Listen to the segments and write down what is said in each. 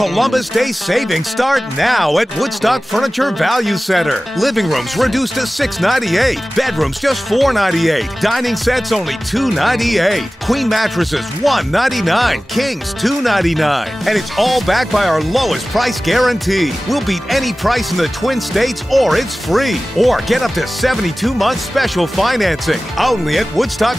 Columbus Day savings start now at Woodstock Furniture Value Center. Living rooms reduced to $698. Bedrooms just $498. Dining sets only $298. Queen mattresses $199. Kings $299. And it's all backed by our lowest price guarantee. We'll beat any price in the Twin States or it's free. Or get up to 72 months special financing. Only at Woodstock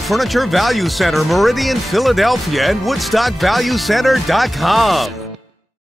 Furniture Value Center, Meridian, Philadelphia, and WoodstockValueCenter.com.